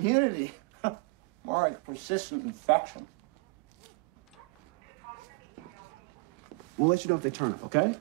community. More like persistent infection. We'll let you know if they turn up, okay?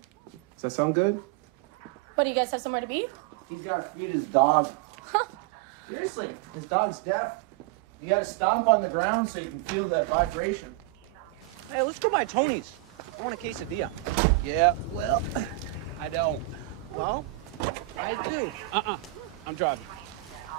Does that sound good? What, do you guys have somewhere to be? He's got to feed his dog. Seriously, his dog's deaf. You got to stomp on the ground so you can feel that vibration. Hey, let's go by Tony's. I want a quesadilla. Yeah, well, I don't. Well, I do. Uh-uh. I'm driving.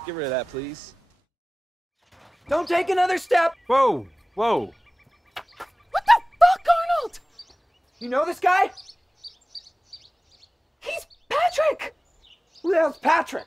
Get rid of that, please. Don't take another step. Whoa, whoa. What the fuck, Arnold? You know this guy? He's Patrick. Who the hell's Patrick?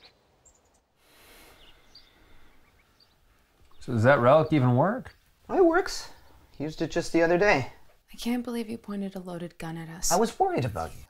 So does that relic even work? It works. Used it just the other day. I can't believe you pointed a loaded gun at us. I was worried about you.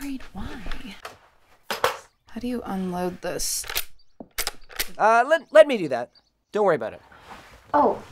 worried. Why? How do you unload this? Uh, let, let me do that. Don't worry about it. Oh,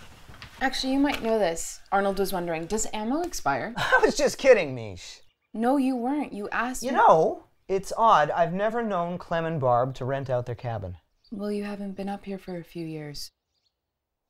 actually, you might know this. Arnold was wondering, does ammo expire? I was just kidding, Mish. No, you weren't. You asked. You me- know, it's odd. I've never known Clem and Barb to rent out their cabin. Well, you haven't been up here for a few years.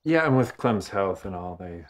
Yeah, and with Clem's health and all, they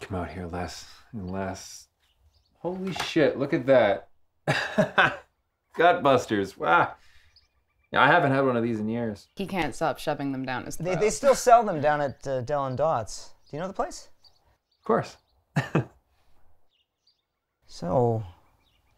come out here less and less. Holy shit, look at that. Gutbusters. Wow. Yeah, I haven't had one of these in years. He can't stop shoving them down his They, they still sell them down at uh, Dell and Dots. Do you know the place? Of course. So,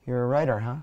you're a writer, huh?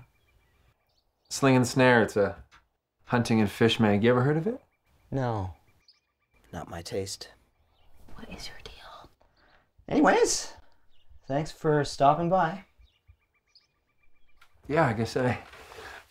Sling and Snare, it's a hunting and fish mag. You ever heard of it? No. Not my taste. What is your deal? Anyways, thanks for stopping by. Yeah, I guess I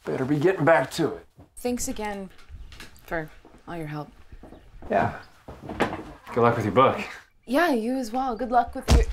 better be getting back to it. Thanks again for all your help. Yeah. Good luck with your book. Yeah, you as well. Good luck with your.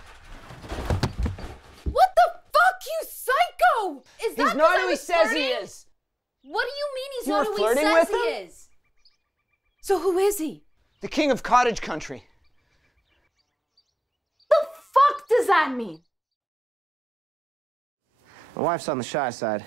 What the fuck, you psycho! Is that He's not 'cause I who he was says he is. What do you mean he's You not who he flirting says with he him? is? So who is he? The king of cottage country. The fuck does that mean? My wife's on the shy side.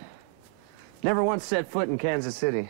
Never once set foot in Kansas City.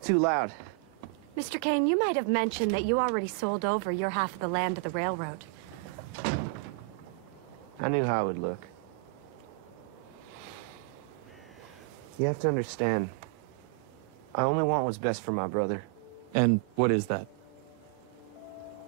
Too loud. Mr. Kane, you might have mentioned that you already sold over your half of the land to the railroad. I knew how it would look. You have to understand, I only want what's best for my brother. And what is that?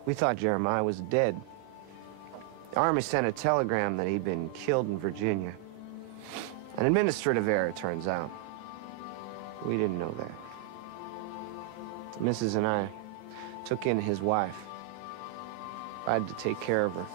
We thought Jeremiah was dead. The Army sent a telegram that he'd been killed in Virginia. An administrative error, it turns out. We didn't know that. Mrs. and I took in his wife. I had to take care of her.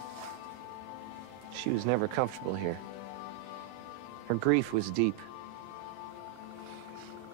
She was never comfortable here. Her grief was deep.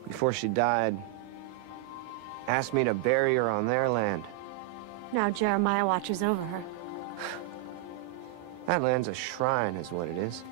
Before she died, asked me to bury her on their land. Now Jeremiah watches over her. That land's a shrine, is what it is.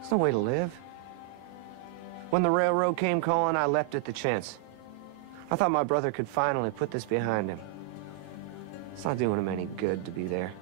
It's no way to live. When the railroad came calling, I leapt at the chance. I thought my brother could finally put this behind him. It's not doing him any good to be there.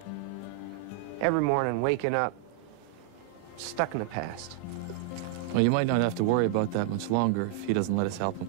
Every morning, waking up, stuck in the past. Well, you might not have to worry about that much longer if he doesn't let us help him.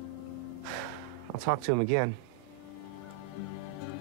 I'll talk to him again.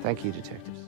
Thank you, Detective.